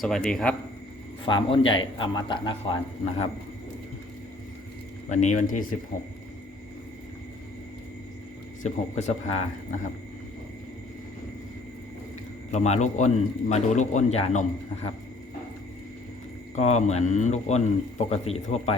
สวัสดีครับ ฟาร์มอ้นใหญ่อมตะนครนะครับ วันนี้วันที่ 16 16พฤษภานะครับ เรามาลูกอ้นมาดูลูกอ้นยานมนะครับ ก็เหมือนลูกอ้นปกติทั่วไป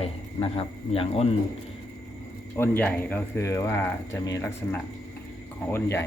นะครับ อย่างอ้นอ้นใหญ่ก็คือว่าจะมีลักษณะของอ้นใหญ่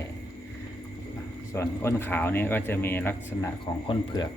ส่วนอ้นขาวนี่ก็จะมีลักษณะของอ้นเผือก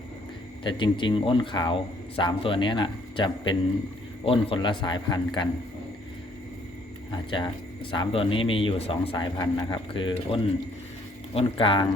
แต่จริง ๆ อ้นขาวสามตัวนี้นะจะเป็นอ้นคนละสายพันธุ์กัน อาจจะสามตัวนี้มีอยู่สองสายพันธุ์นะครับ คืออ้นอ้นกลาง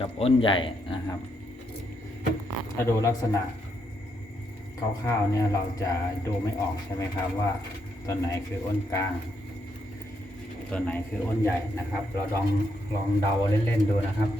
กับอ้นใหญ่นะครับ ถ้าดูลักษณะคร่าวๆเนี่ยเราจะดูไม่ออกใช่ไหมครับว่าตัวไหนคืออ้นกลาง ตัวไหนคืออ้นใหญ่นะครับ เราลองลองเดาเล่นๆดูนะครับ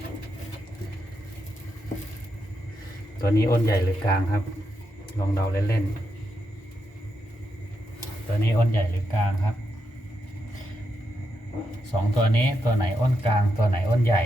ตัวนี้อ้นใหญ่หรือกลางครับ ลองเดาเล่นๆ ตัวนี้อ้นใหญ่หรือกลางครับสองตัวนี้ตัวไหนอ้นกลางตัวไหนอ้นใหญ่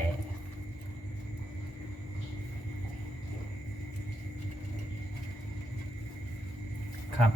ครับ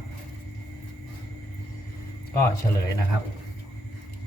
ก็เฉลยนะครับ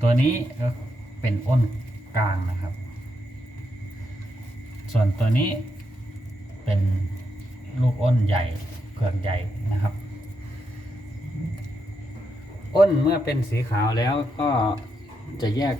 ตัวนี้ก็เป็นอ้นกลางนะครับ ส่วนตัวนี้เป็น ลูกอ้นใหญ่เผือกใหญ่นะครับ อ้นเมื่อเป็นสีขาวแล้วก็จะแยก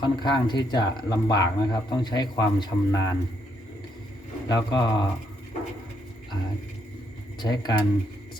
ค่อนข้างที่จะลำบากนะครับ ต้องใช้ความชำนาญ แล้วก็ใช้การ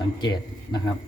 สังเกตนะครับ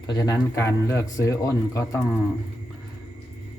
เพราะฉะนั้นการเลือกซื้ออ้นก็ต้อง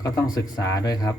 ก็ต้องศึกษาด้วยครับ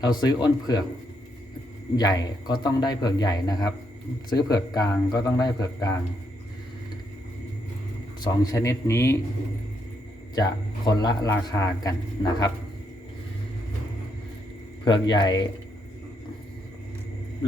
เราซื้ออ้นเผือกใหญ่ก็ต้องได้เผือกใหญ่นะครับ ซื้อเผือกกลางก็ต้องได้เผือกกลางสองชนิดนี้จะคนละราคากันนะครับ เผือกใหญ่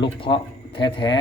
ลูกเพาะแท้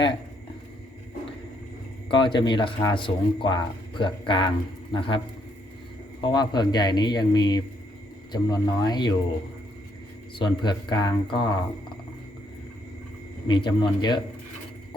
ๆ ก็จะมีราคาสูงกว่าเผือกกลางนะครับ เพราะว่าเผือกใหญ่นี้ยังมีจำนวนน้อยอยู่ ส่วนเผือกกลางก็มีจำนวนเยอะ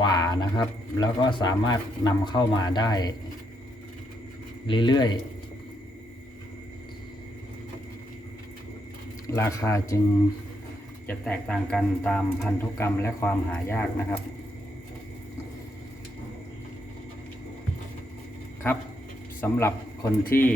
กว่านะครับ แล้วก็สามารถนำเข้ามาได้ เรื่อยๆ ราคาจึงจะแตกต่างกันตามพันธุกรรมและความหายากนะครับ ครับสำหรับคนที่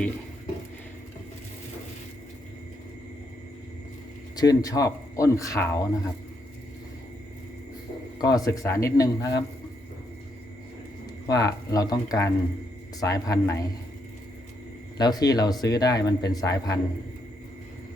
ชื่นชอบอ้นขาวนะครับ ก็ศึกษานิดนึงนะครับ ว่าเราต้องการสายพันธุ์ไหน แล้วที่เราซื้อได้มันเป็นสายพันธุ์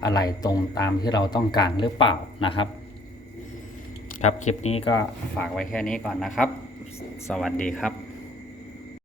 อะไรตรงตามที่เราต้องการหรือเปล่านะครับ ครับคลิปนี้ก็ฝากไว้แค่นี้ก่อนนะครับ สวัสดีครับ